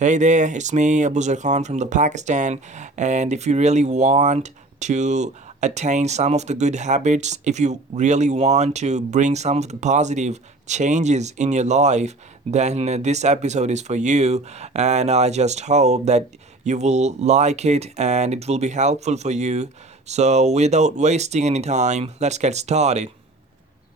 Hey there, it's me, Abuzar Khan from the Pakistan. And if you really want to attain some of the good habits, if you really want to bring some of the positive changes in your life, then this episode is for you. And I just hope that you will like it and it will be helpful for you. So, without wasting any time, let's get started.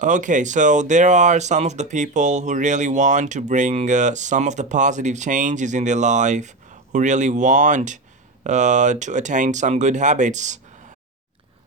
Okay, so there are some of the people who really want to bring uh, some of the positive changes in their life, who really want uh, to attain some good habits.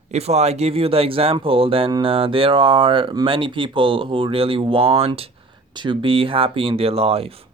If I give you the example, then uh, there are many people who really want to be happy in their life.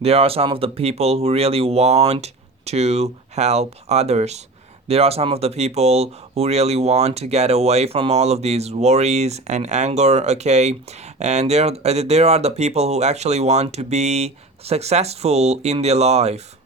There are some of the people who really want to help others there are some of the people who really want to get away from all of these worries and anger okay? And there there are the people who actually want to be successful in their life.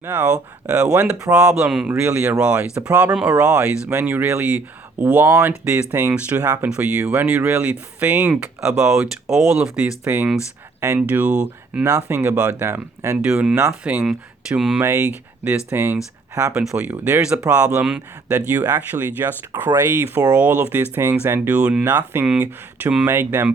Now uh, when the problem really arises the problem arises when you really want these things to happen for you when you really think about all of these things and do nothing about them and do nothing to make these things happen for you. There is a problem that you actually just crave for all of these things and do nothing to make them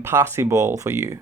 possible for you.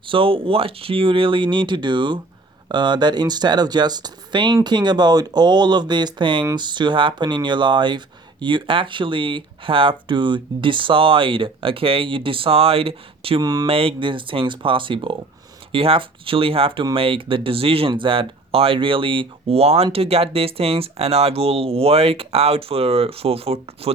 So, what you really need to do uh, that instead of just thinking about all of these things to happen in your life, you actually have to decide, okay? You decide to make these things possible. You have actually have to make the decision that I really want to get these things and I will work out for, for, for, for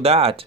that.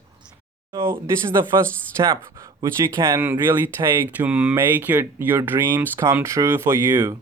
So this is the first step which you can really take to make your, your dreams come true for you.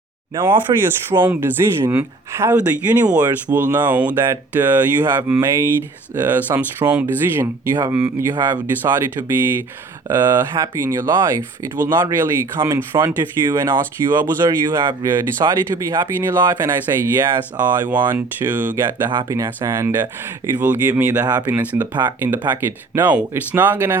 Now, after your strong decision, how the universe will know that uh, you have made uh, some strong decision? You have you have decided to be uh, happy in your life. It will not really come in front of you and ask you, Abuzar, you have uh, decided to be happy in your life, and I say yes, I want to get the happiness, and uh, it will give me the happiness in the pack in the packet. No, it's not gonna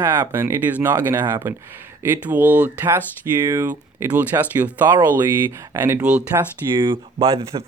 happen. It is not gonna happen. It will test you it will test you thoroughly and it will test you by the th-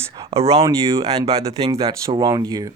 things around you and by the things that surround you.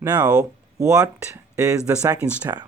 Now, what is the second step?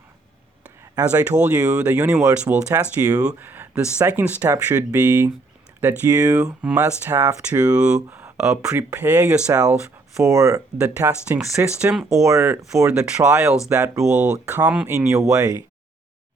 As I told you, the universe will test you. The second step should be that you must have to uh, prepare yourself for the testing system or for the trials that will come in your way.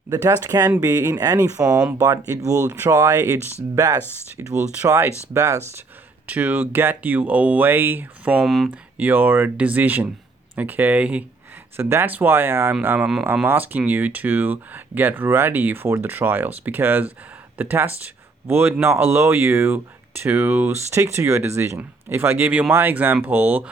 The test can be in any form, but it will try its best. It will try its best to get you away from your decision. Okay? So that's why I'm, I'm, I'm asking you to get ready for the trials because the test would not allow you to stick to your decision. If I give you my example,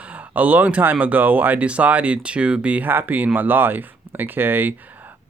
a long time ago I decided to be happy in my life. Okay?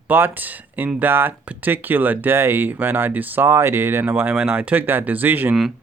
But in that particular day, when I decided and when I took that decision,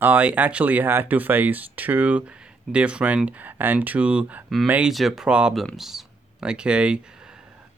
I actually had to face two different and two major problems. Okay.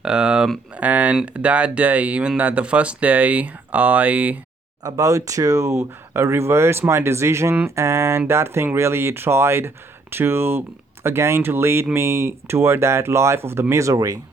Um, and that day, even that the first day, I about to uh, reverse my decision, and that thing really tried to again to lead me toward that life of the misery.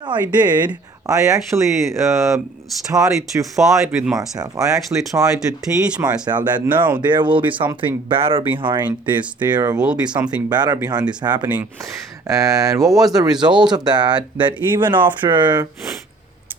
I did, I actually uh, started to fight with myself. I actually tried to teach myself that no, there will be something better behind this. There will be something better behind this happening. And what was the result of that? That even after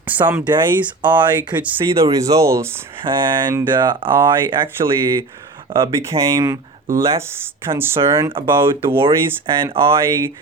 some days, I could see the results, and uh, I actually uh, became less concerned about the worries, and I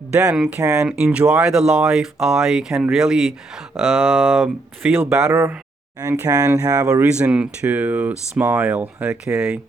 then can enjoy the life. I can really uh, feel better and can have a reason to smile. Okay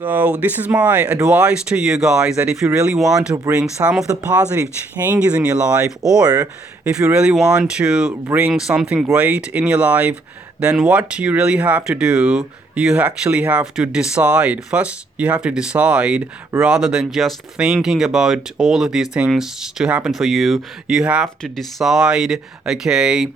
So, this is my advice to you guys that if you really want to bring some of the positive changes in your life, or if you really want to bring something great in your life, then what you really have to do, you actually have to decide. First, you have to decide rather than just thinking about all of these things to happen for you. You have to decide, okay,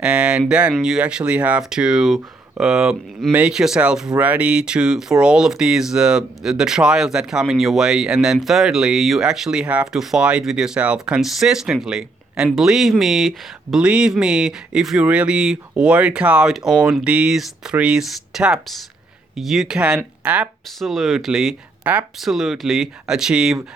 and then you actually have to uh, make yourself ready to for all of these uh, the trials that come in your way. And then thirdly you actually have to fight with yourself consistently. And believe me believe me if you really work out on these three steps you can absolutely absolutely achieve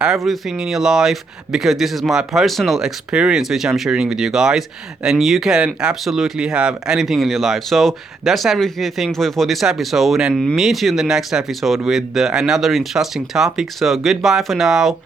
everything in your life because this is my personal experience which i'm sharing with you guys. And you can absolutely have anything in your life. So that's everything for, for this episode. And meet you in the next episode with another interesting topic. So goodbye for now